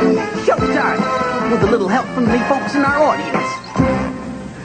Showtime! With a little help from the folks in our audience.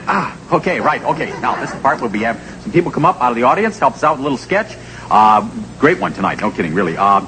Ah, okay, right, okay. Now, this part will be have some people come up out of the audience, help us out with a little sketch. Uh, great one tonight, no kidding, really. Uh,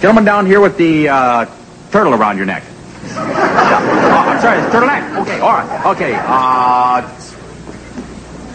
gentleman down here with the uh, turtle around your neck. yeah. Oh, I'm sorry, it's turtleneck. Okay, all right, okay. Uh,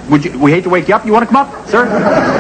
would you? We hate to wake you up. You want to come up, sir?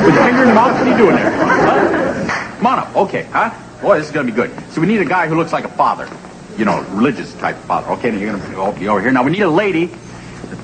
With your finger in your mouth? What are you doing there? Huh? Come on up. Okay, huh? Boy, this is going to be good. So we need a guy who looks like a father. You know, religious type father. Okay, now you're going to be over here. Now we need a lady.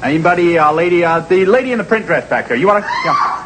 Anybody, uh, lady, uh, the lady in the print dress back there. You want to? Yeah.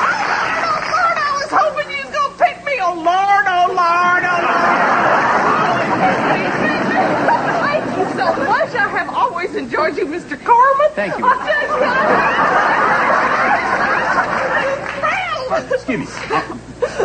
I was hoping you was gonna pick me. Oh Lord, oh Lord, oh Lord. Thank you so much. I have always enjoyed you, Mr. Korman. Thank you. I just Excuse me. Uh,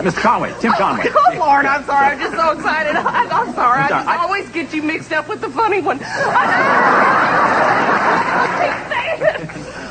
Mr. Conway, Tim Conway. Oh Lord, I'm sorry. I'm just so excited. I, I'm sorry. I just I- always get you mixed up with the funny one.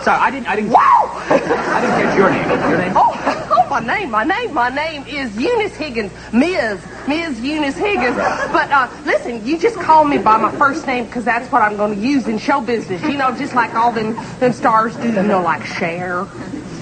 Sorry, I didn't. I didn't. Wow! I didn't catch your name. Your name? Oh, oh, my name, my name, my name is Eunice Higgins, Ms. Ms. Eunice Higgins. But uh, listen, you just call me by my first name because that's what I'm going to use in show business. You know, just like all them them stars do. You know, like Cher.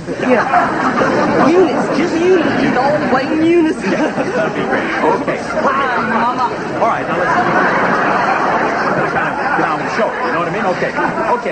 Yeah, Eunice, just Eunice. You know, plain Eunice. That'd be great. Okay. Hi, Mama. All right, now let's kind of get on with the show. You know what I mean? Okay.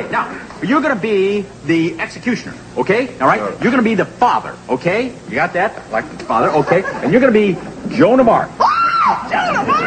Okay. Now you're going to be the executioner. Okay. All right. You're going to be the father. Okay. You got that? Like the father. Okay. And you're going to be Joan of Arc. Ah, Joan of Arc.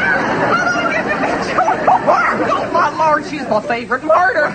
Joan of Arc. Oh my Lord, she's my favorite martyr.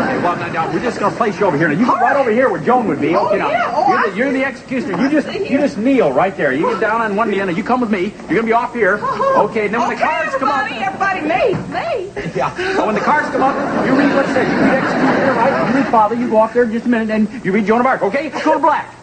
Okay, well, now, now, we're just going to place you over here. Now, you get right over here where Joan would be. Oh, Okay, now, yeah. Oh, you're, I the, you're the executioner. You just you just kneel right there. You get down on one knee, and you come with me. You're going to be off here. Oh. Okay, and then when the okay, cards come up... everybody, everybody, me, me. Yeah. So when the cards come up, you read what it says. You read executioner, right? You read father. You go off there in just a minute, and you read Joan of Arc. Okay? Go to black.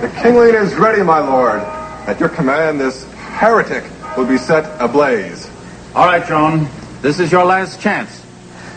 The kingling is ready, my lord. At your command, this heretic will be set ablaze. All right, Joan. This is your last chance.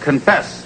Confess.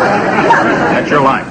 That's your line.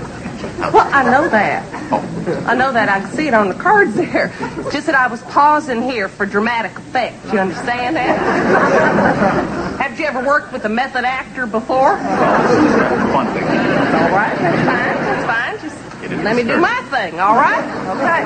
Well, I know that. Oh. I know that. I can see it on the cards there. It's just that I was pausing here for dramatic effect. You understand that? Have you ever worked with a method actor before? Fun thing. All right, that's fine. That's fine. Just Get in let me do my thing. All right? Okay.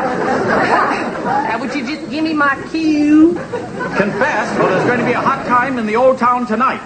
Now, would you just give me my cue? Confess. Well, there's going to be a hot time in the old town tonight.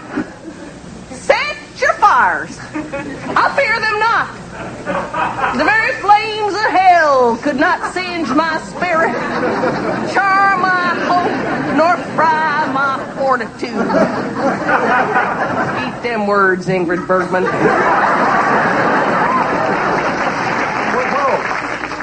Set your fires. I fear them not. The very flames of hell could not singe my spirit, char my hope, nor fry my fortitude. Eat them words, Ingrid Bergman.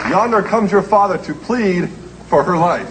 Yonder comes your father to plead for her life.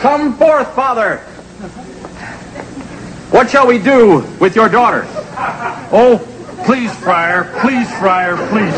Come forth, father. What shall we do with your daughter? Oh, please, Friar. Please, Friar. Please.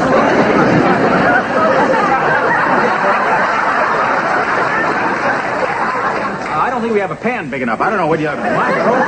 Uh, I don't think we have a pan big enough. I don't know what you have. Microphone?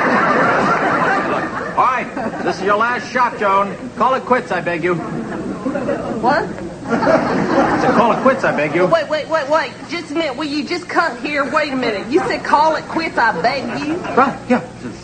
Look. All right, this is your last shot, Joan. Call it quits, I beg you. What? I said, call it quits, I beg you. Wait, wait, wait, wait. Just a minute. Will you just cut here? Wait a minute. You said call it quits, I beg you? Right, yeah.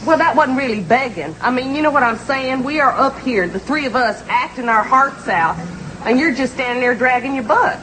Well, that wasn't really begging. I mean, you know what I'm saying? We are up here, the three of us, acting our hearts out, and you're just standing there dragging your butt.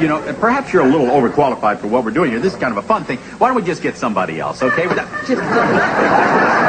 You know, perhaps you're a little overqualified for what we're doing here. This is kind of a fun thing. Why don't we just get somebody else, okay? Without- Just.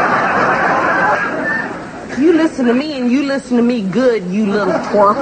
You listen to me and you listen to me good, you little twerp.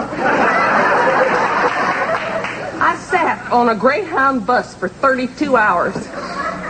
I sat on a Greyhound bus for 32 hours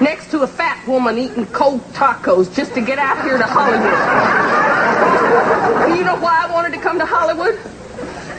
next to a fat woman eating cold tacos just to get out here to Hollywood. And you know why I wanted to come to Hollywood?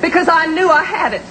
Because I knew I had it.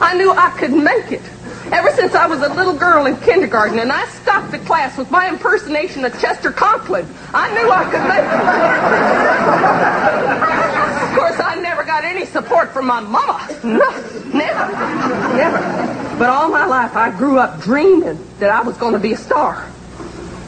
I knew I could make it. Ever since I was a little girl in kindergarten and I stopped the class with my impersonation of Chester Conklin, I knew I could make it. Of course, I never got any support from my mama. No, never, never. But all my life, I grew up dreaming that I was going to be a star.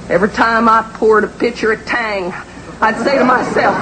Every time I poured a pitcher of Tang, I'd say to myself,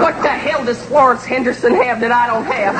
what the hell does Florence Henderson have that I don't have?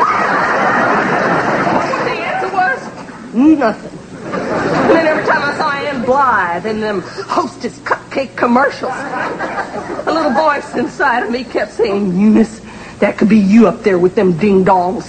Nothing. And then every time I saw Ann Blyth in them hostess cupcake commercials, a little voice inside of me kept saying, Eunice, that could be you up there with them ding dongs.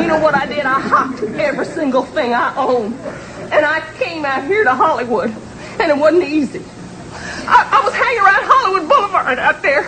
you know what I did? I hopped every single thing I owned. And I came out here to Hollywood. And it wasn't easy. I, I was hanging around Hollywood Boulevard out there.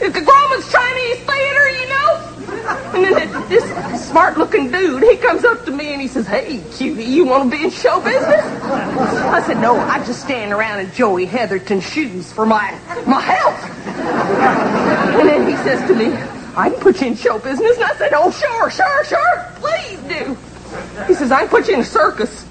At the Grauman's Chinese Theater, you know? And then this smart-looking dude, he comes up to me and he says, Hey, cutie, you want to be in show business? I said, No, I just stand around in Joey Heatherton's shoes for my, my health. And then he says to me, I can put you in show business. And I said, Oh, sure, sure, sure. Please do. He says, I can put you in a circus.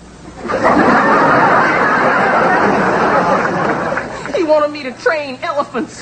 he wanted me to train elephants.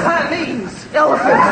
Siamese elephants.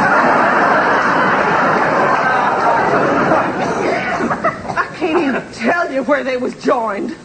I can't even tell you where they was joined. Oh,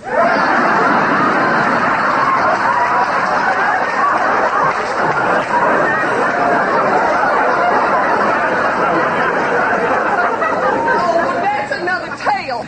that's another tale.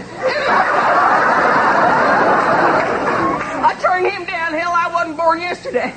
I turned him downhill. I wasn't born yesterday.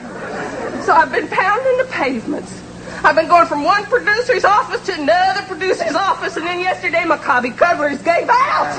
So I've been pounding the pavements. I've been going from one producer's office to another producer's office, and then yesterday Cobbie Cuddlers gave out.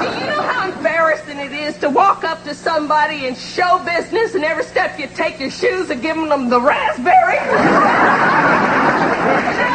Do you know how embarrassing it is to walk up to somebody in show business and every step you take your shoes and giving them the raspberry?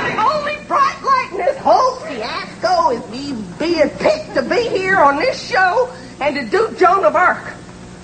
The only bright light in this whole fiasco is me being picked to be here on this show and to do Joan of Arc.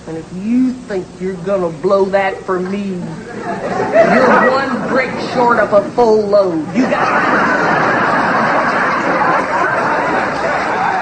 And if you think you're gonna blow that for me, you're one brick short of a full load. You got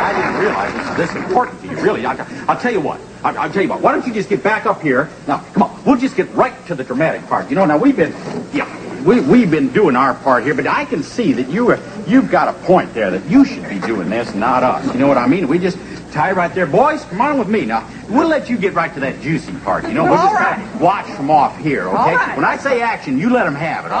I didn't realize this was this important to you, really. I, I'll tell you what. I, I'll tell you what. Why don't you just get back up here? Now, come on. We'll just get right to the dramatic part. You know, now we've been, yeah, we, we've been doing our part here, but I can see that you you've got a point there that you should be doing this, not us. You know what I mean? We just tie right there. Boys, come on with me. Now, we'll let you get right to that juicy part. You know, we'll All just right. watch from off here, okay? Right. When I say action, you let them have it, all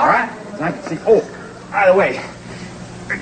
All right? right. And I can see, oh, by the way,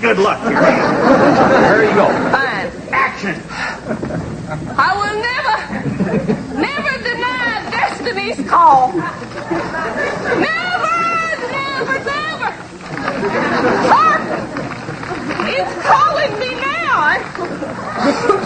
good luck here. there you go. fine. Action. I will never, never deny destiny's call. Never, never, never. Hark! It's calling me now.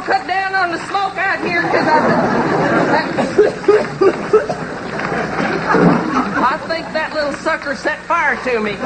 To cut down on the smoke out here? Because I, I think that little sucker set fire to me.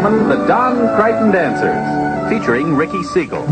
Gentlemen, the Don Crichton Dancers, featuring Ricky Siegel.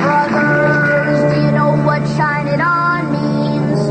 Brothers, do you know what shine it on means?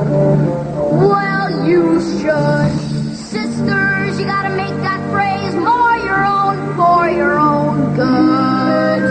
Well, you should. Sisters, you gotta make that phrase more your own for your own good.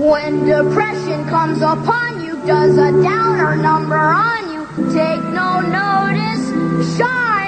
When depression comes upon you, does a downer number on you, take no notice, shine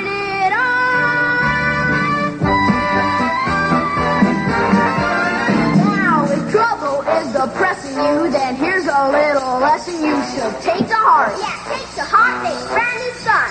you, then here's a little lesson you should take to heart. Yeah, take to heart a brand new sun.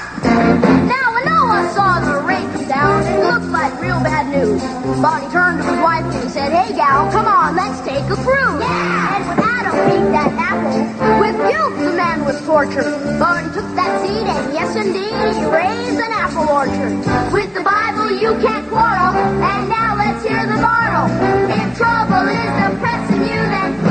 Now, when Noah saw the rain come down, it looked like real bad news. Bonnie turned to his wife and he said, Hey, gal, come on, let's take a cruise. Yeah. And when Adam ate that apple, with guilt the man was tortured. But he took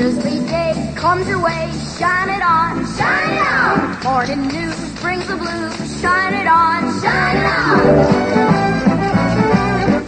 Grizzly days comes your way, shine it on, shine it on. Morning news brings the blues, shine it on, shine it on.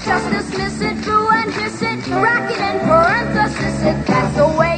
Just dismiss it, do and hiss it, bracket and parenthesis it. That's the way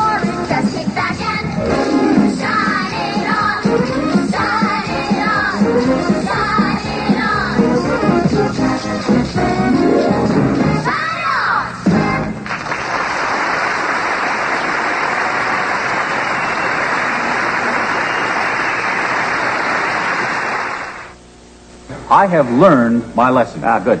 I have learned my lesson. Ah, good.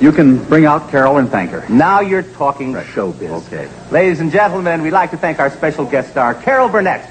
You can bring out Carol and thank her. Now you're talking showbiz. Okay. Ladies and gentlemen, we'd like to thank our special guest star, Carol Burnett.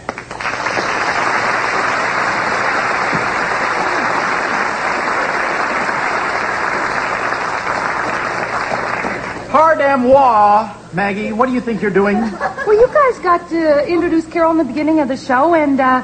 Pardamois, Maggie, what do you think you're doing? Well, you guys got to introduce Carol in the beginning of the show, and uh,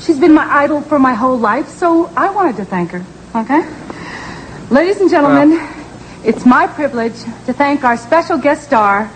she's been my idol for my whole life, so I wanted to thank her. Okay? Ladies and gentlemen, it's my privilege to thank our special guest star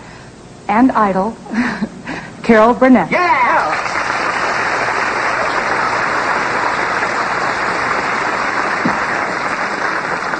and idol, Carol Burnett. Yeah!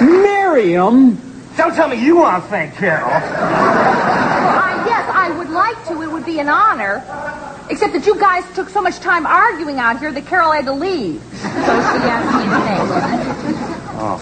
Miriam! Don't tell me you want to thank Carol. Uh, yes, I would like to. It would be an honor. Except that you guys took so much time arguing out here that Carol had to leave. So she asked me to thank.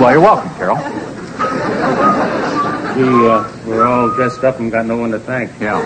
Well, you're welcome, Carol. We, uh, we're all dressed up and got no one to thank. Yeah.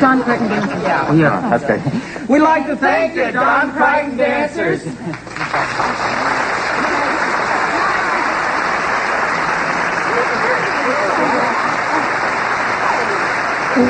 John Curtin Dancing. Oh, yeah, that's great. We'd like to thank the Don Crichton dancers. Tonight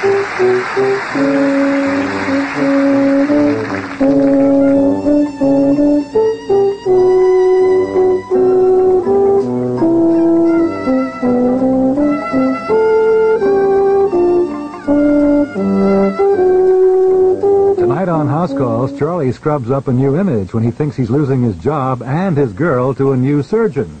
on House Calls, Charlie scrubs up a new image when he thinks he's losing his job and his girl to a new surgeon.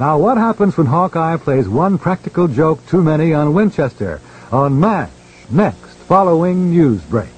Now, what happens when Hawkeye plays one practical joke too many on Winchester? On MASH, next, following news break.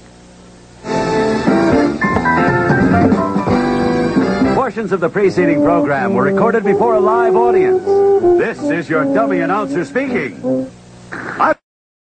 Portions of the preceding program were recorded before a live audience. This is your dummy announcer speaking.